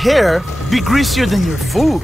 hair be greasier than your food?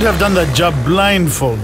Should have done that job blindfold.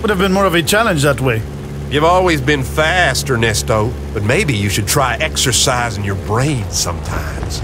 Would have been more of a challenge that way. You've always been fast, Ernesto, but maybe you should try exercising your brain sometimes.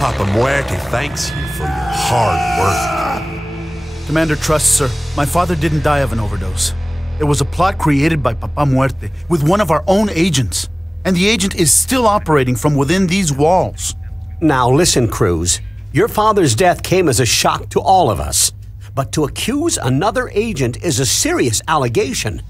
Papa Muerte thanks you for your hard work. Commander Trust, sir, my father didn't die of an overdose. It was a plot created by Papa Muerte with one of our own agents. And the agent is still operating from within these walls. Now listen, Cruz. Your father's death came as a shock to all of us. But to accuse another agent is a serious allegation.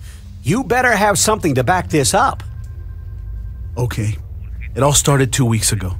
You better have something to back this up. Okay. It all started two weeks ago.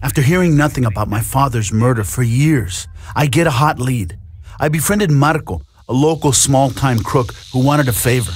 After hearing nothing about my father's murder for years, I get a hot lead. I befriended Marco, a local small time crook who wanted a favor.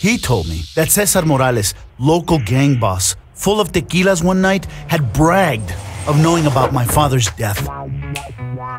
He told me that Cesar Morales, local gang boss, full of tequilas one night, had bragged of knowing about my father's death.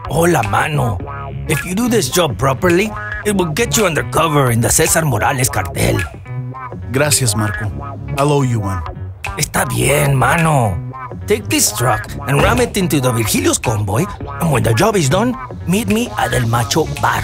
Hola, mano. If you do this job properly, it will get you undercover in the Cesar Morales cartel. Gracias, Marco. I'll owe you one. Está bien, mano. Take this truck and ram it into the Virgilio's convoy, and when the job is done, meet me at El Macho Bar.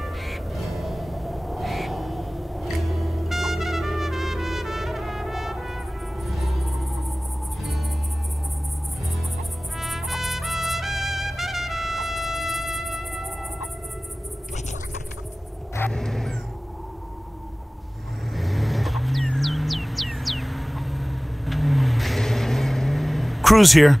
Here.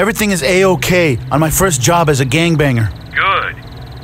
Everything is A-OK on my first job as a gangbanger. Good.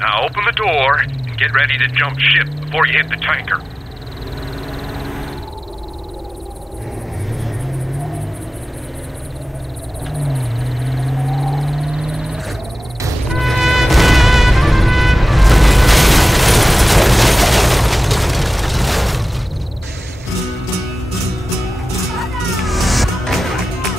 Now open the door and get ready to jump ship before you hit the tanker.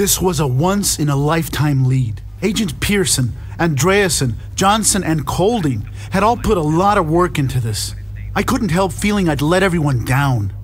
This was a once in a lifetime lead. Agent Pearson, Andreasen, Johnson, and Colding had all put a lot of work into this. I couldn't help feeling I'd let everyone down.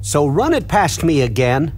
So run it past me again.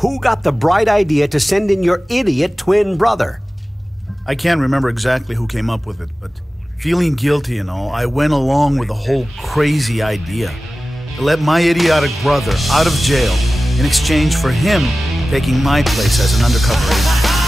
Who got the bright idea to send in your idiot twin brother? I can't remember exactly who came up with it, but feeling guilty and all, I went along with the whole crazy idea. To let my idiotic brother out of jail in exchange for him taking my place as an undercover agent.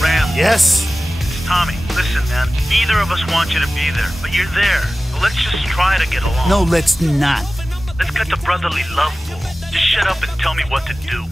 Ram, Yes! it's Tommy. Listen, man, neither of us want you to be there, but you're there. So let's just try to get along. No, let's not. Let's cut the brotherly love bull. Just shut up and tell me what to do.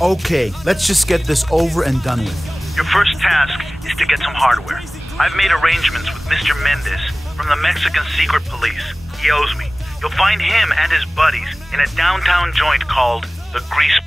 Okay, let's just get this over and done with. Your first task is to get some hardware. I've made arrangements with Mr. Mendez from the Mexican Secret Police. He owes me. You'll find him and his buddies in a downtown joint called the Grease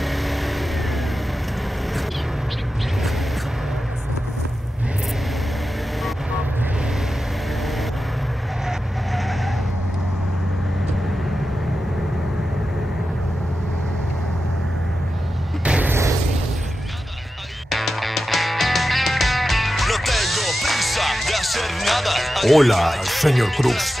Hola, Senor Cruz.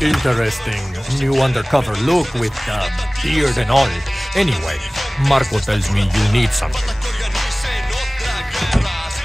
Interesting new undercover look with uh, beard and all. Anyway, Marco tells me you need something.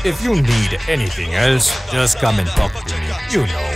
If you need anything else, just come and talk to me. You know.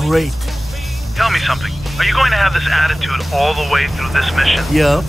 Great. Tell me something. Are you going to have this attitude all the way through this mission? Yup.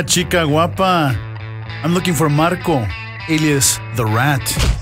Hola, chica guapa. I'm looking for Marco, alias the Rat.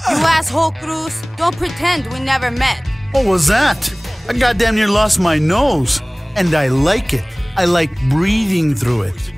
You asshole, Cruz. Don't pretend we never met. What was that? I goddamn near lost my nose. And I like it. I like breathing through it.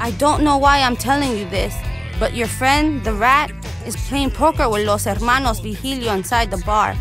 I don't know why I'm telling you this, but your friend, the rat, is playing poker with Los Hermanos Vigilio inside the bar.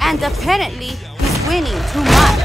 And apparently, he's winning too much.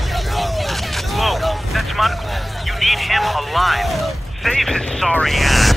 Whoa, that's Marco. You need him alive. Save his sorry ass.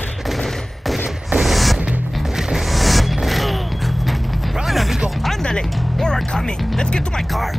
Run, amigo, ándale. More are coming. Let's get to my car.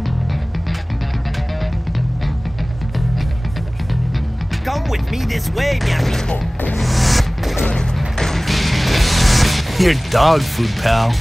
Come with me this way, mi amigo. You're dog food, pal.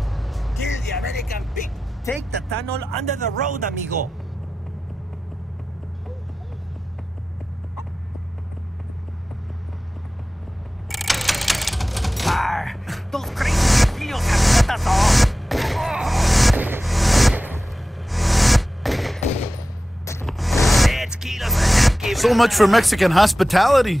Much for Mexican hospitality.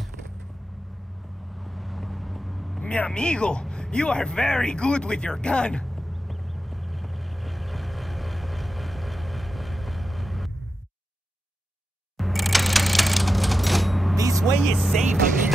Mi amigo, you are very good with your gun. This way is safe.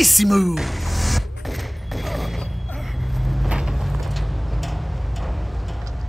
Spicy move!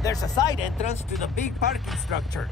There's a side entrance to the big parking structure.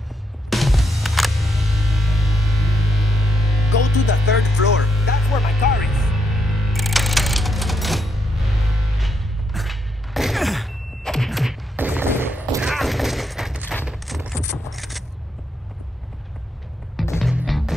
Go to the third floor. That's where my car is.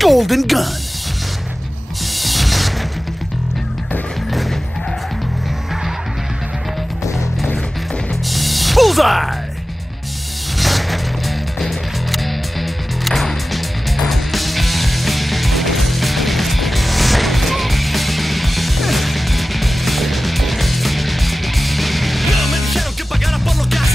golden gun.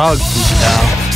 People's choice now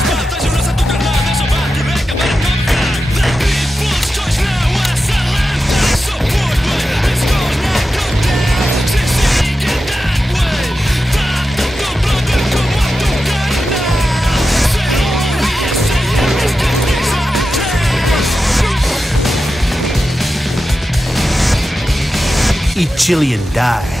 and die.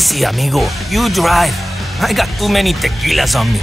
Easy, amigo. You drive. I got too many tequilas on me.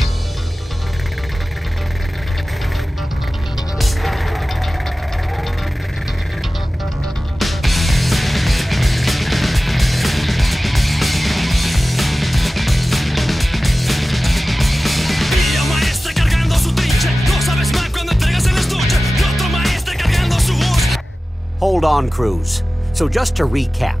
On, Cruz. So, just to recap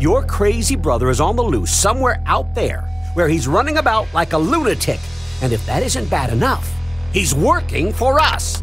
your crazy brother is on the loose somewhere out there where he's running about like a lunatic. And if that isn't bad enough, he's working for us.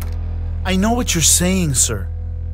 I know what you're saying, sir.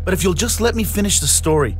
But if you'll just let me finish the story.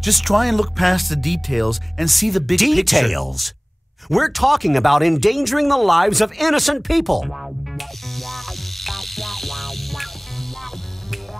Just try and look past the details and see the big picture. Details. We're talking about endangering the lives of innocent people.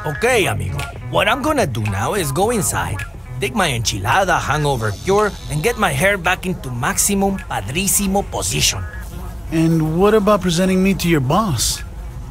Okay, amigo. What I'm gonna do now is go inside, take my enchilada hangover cure, and get my hair back into maximum padrísimo position. And what about presenting me to your boss?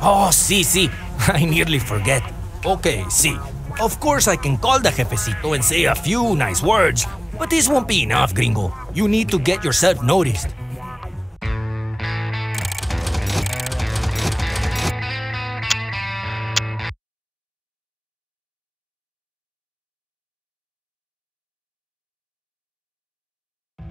Oh, sí, sí. I nearly forget. Okay, sí. Of course, I can call the jefecito and say a few nice words, but this won't be enough, gringo. You need to get yourself noticed.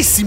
Spicy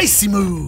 Spicy move!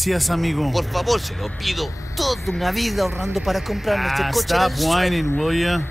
Gracias, amigo. Por favor, se lo pido. Toda una vida ahorrando para comprarme Ah, este coche. stop whining, will ya?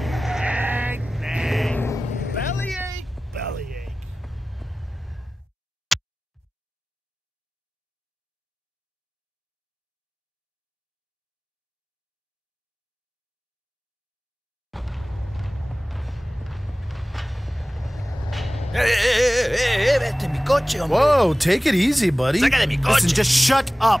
Coche, hombre. Whoa, take it easy, buddy. Saca de mi coche. Listen, just shut up.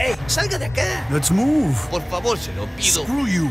¡Ey, salga de acá! Let's move. Por favor, se lo pido. Screw you.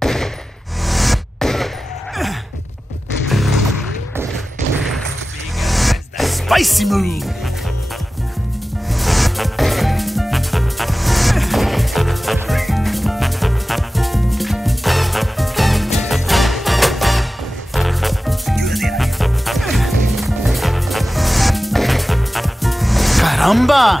啊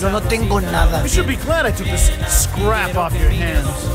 dinero, no tengo nada. You should be glad I took this scrap off your hands.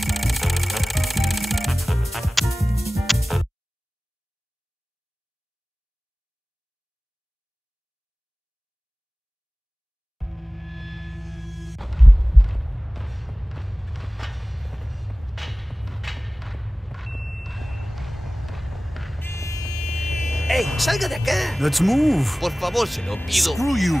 Let's move. Por favor, se lo pido. Screw you.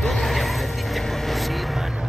¿Dónde aprendiste a conducir, mano?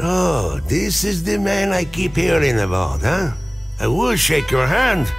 So, this is the man I keep hearing about, huh? I will shake your hand,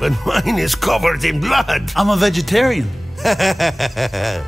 but mine is covered in blood. I'm a vegetarian. the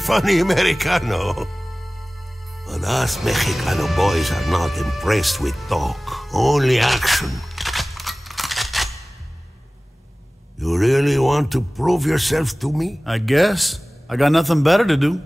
funny Americano. But us Mexicano boys are not impressed with talk, only action. You really want to prove yourself to me? I guess. I got nothing better to do.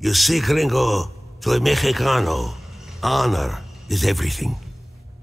You see, gringo, to a Mexicano, honor is everything.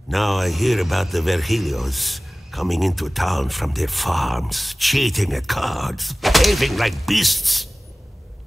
Now I hear about the Virgilios coming into town from their farms, cheating at cards, behaving like beasts.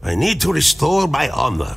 I need to restore my honor,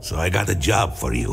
so I got a job for you.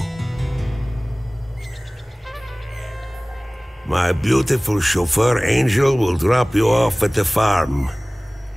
My beautiful chauffeur Angel will drop you off at the farm,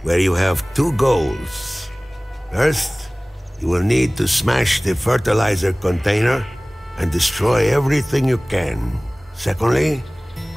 where you have two goals. First, you will need to smash the fertilizer container and destroy everything you can. Secondly,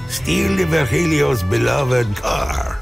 steal the Virgilio's beloved car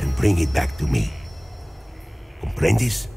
and bring it back to me. Comprendes?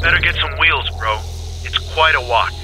Better get some wheels, bro. It's quite a walk.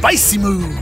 Spicy move.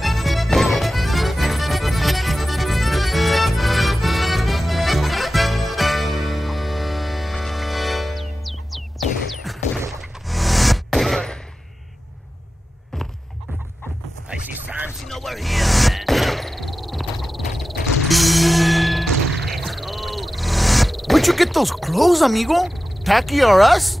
Those clothes, amigo? Tacky or us?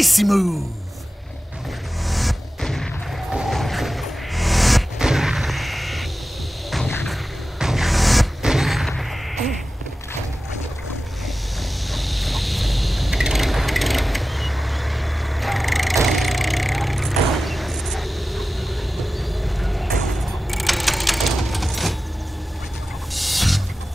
Spicy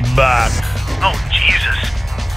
be back. Oh, Jesus.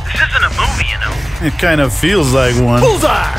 This isn't a movie, you know. It kind of feels like one. Bullseye!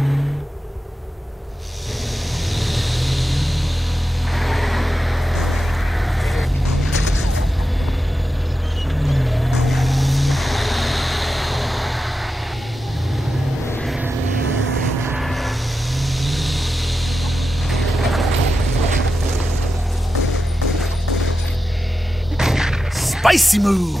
Spicy move!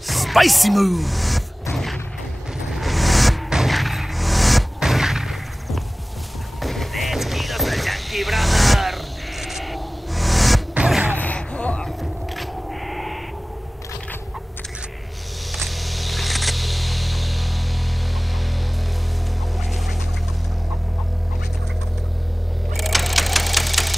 Spicy move!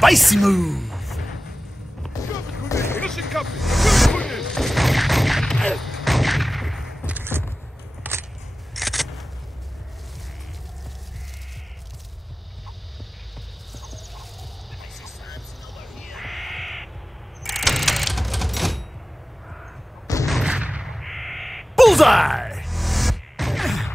Spicy move.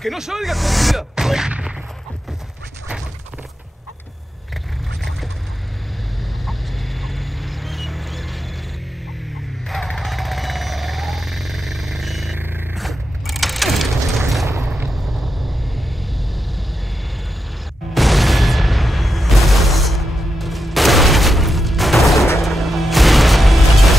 ¡Que no salga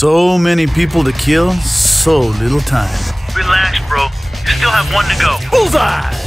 So many people to kill, so little time. Relax, bro. You still have one to go. Bullseye! Bullseye!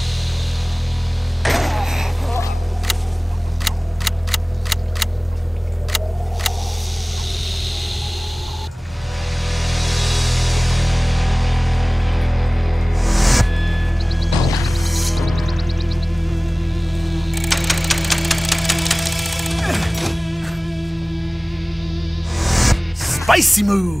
Spicy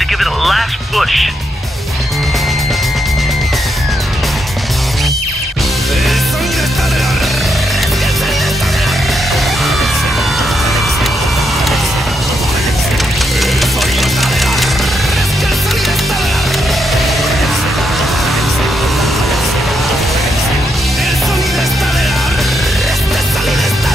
to give it a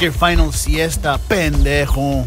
Take your final siesta, pendejo.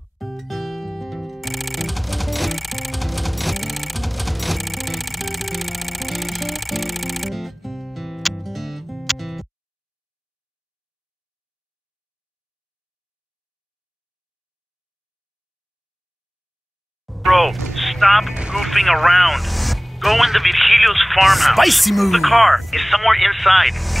Spicy move. The car is somewhere inside.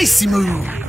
Spicy.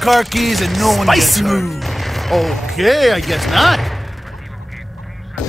Car keys and no one Spicy gets move. Okay, I guess not.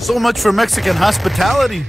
So much for Mexican hospitality.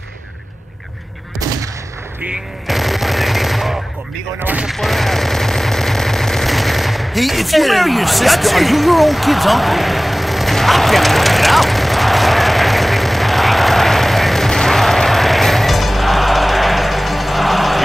Hey, if you marry your sister, are you your own kid's uncle? I can't work it out.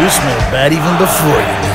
You smell bad even before you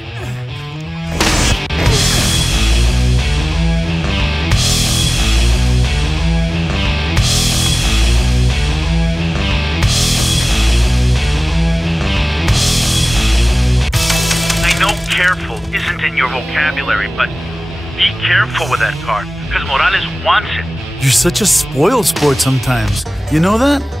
such a spoiled sport sometimes. You know that?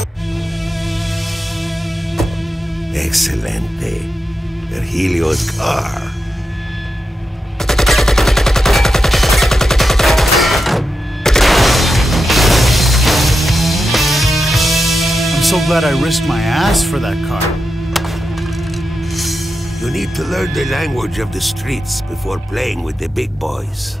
You need to learn the language of the streets before playing with the big boys.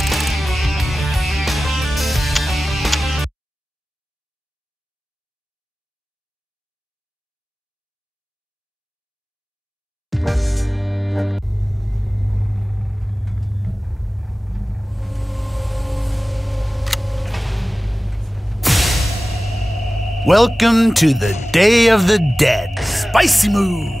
Welcome to the Day of the Dead. Spicy move.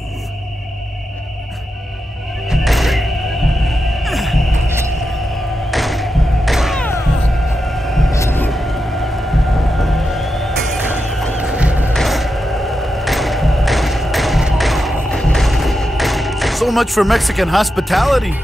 So much for Mexican hospitality.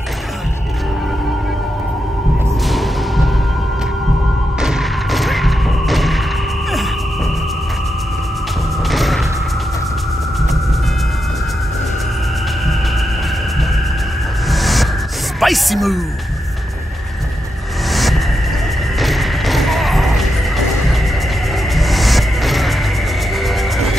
Spicy move.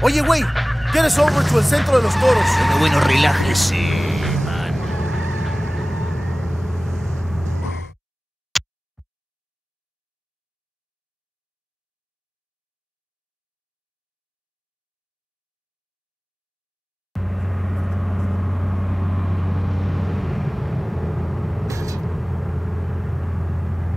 Oye, güey, us over to el centro de los toros. Bueno, bueno, relájese,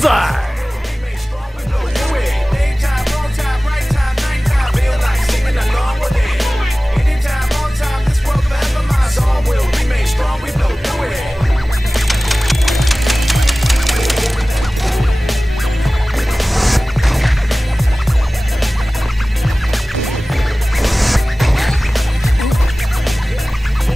Bullseye!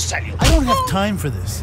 Salió? I don't have time for this.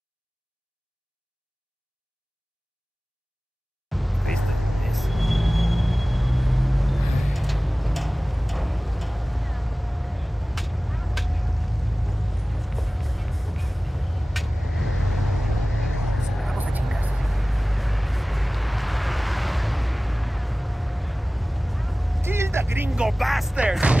Kill the gringo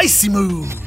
spicy move.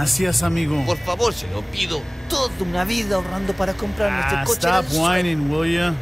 Gracias, amigo. Por favor, se lo pido. Toda una vida ahorrando para comprarme Ah, este coche. stop whining, will ya?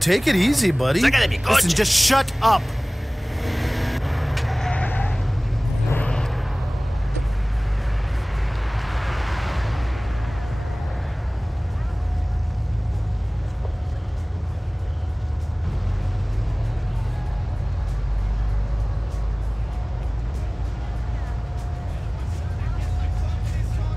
Take it easy, buddy. Saca de mi coche. Listen, just shut up.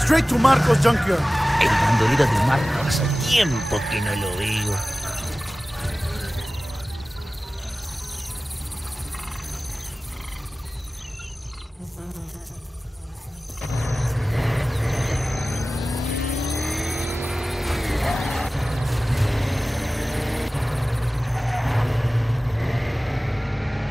Straight to Marcos Junkyard. El bandolero de Marco hace tiempo que no lo veo.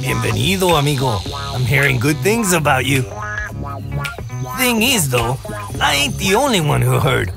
Bienvenido, amigo. I'm hearing good things about you. Thing is, though, I ain't the only one who heard.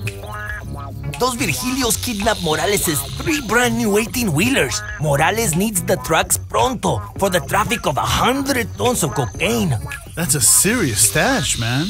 Those Virgilios kidnapped Morales' three brand new 18 wheelers. Morales needs the trucks pronto for the traffic of a hundred tons of cocaine. That's a serious stash, man.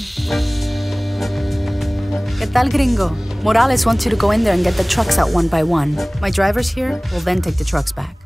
¿Qué tal, gringo? Morales wants you to go in there and get the trucks out one by one. My drivers here will then take the trucks back.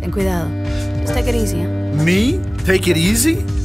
Ten cuidado. Just take it easy. Me? Take it easy?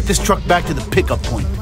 Get this truck back to the pickup point.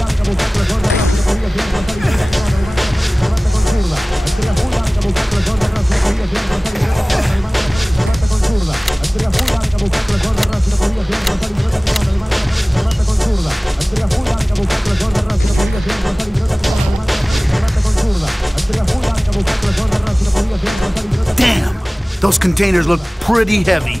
Containers look pretty heavy.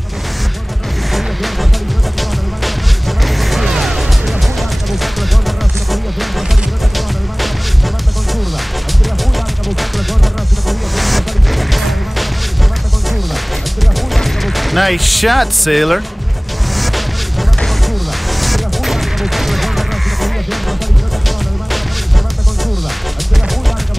Nice shot, sailor.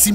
Spicy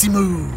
Sexy move.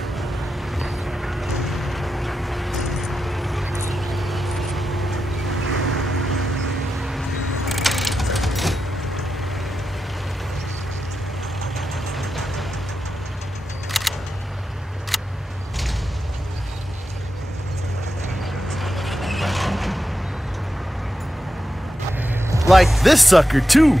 Like this sucker too.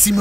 Spicy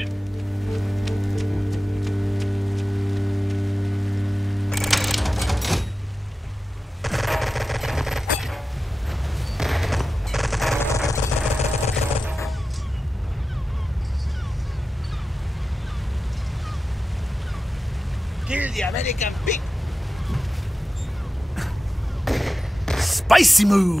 Spicy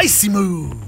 spicy move.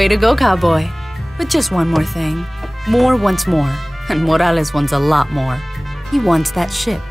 Way to go, cowboy. But just one more thing. Moore wants more, and Morales wants a lot more. He wants that ship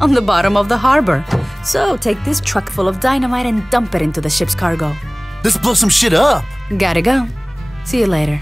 on the bottom of the harbor. So take this truck full of dynamite and dump it into the ship's cargo. Let's blow some shit up. Gotta go. See you later.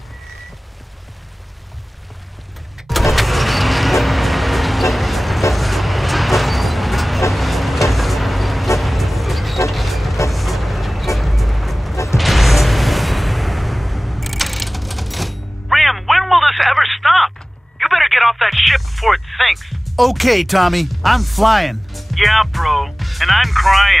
Okay, Tommy, I'm flying. Yeah, bro. And I'm crying.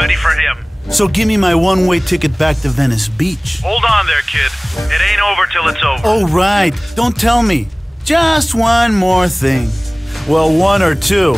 Ready for him? So give me my one way ticket back to Venice Beach. Hold on there, kid. It ain't over till it's over. Oh, right. Don't tell me. Just one more thing. Well, one or two.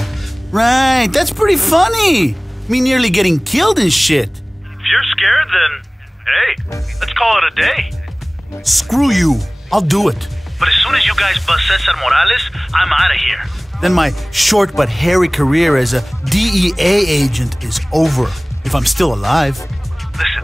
Right, that's pretty funny. Me nearly getting killed and shit. If you're scared, then hey, let's call it a day. Screw you. I'll do it. But as soon as you guys bust Cesar Morales, I'm out of here. Then my short but hairy career as a DEA agent is over. If I'm still alive. Listen,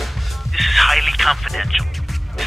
this is highly confidential.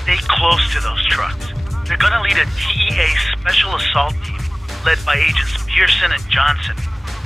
Stay close to those trucks. They're gonna lead a DEA special assault team led by agents Pearson and Johnson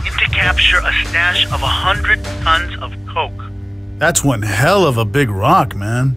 in to capture a stash of a hundred tons of coke. That's one hell of a big rock, man.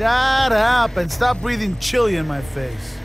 Shut up and stop breathing chili in my face.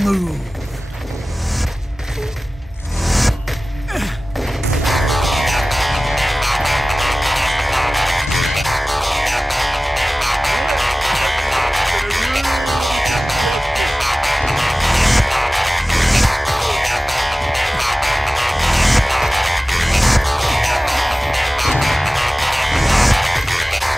Move.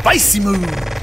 Spicy move.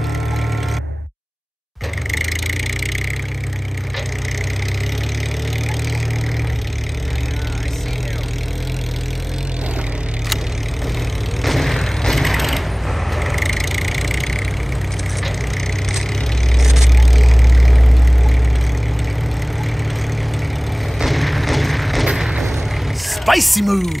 Spicy move.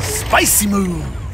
Spicy move.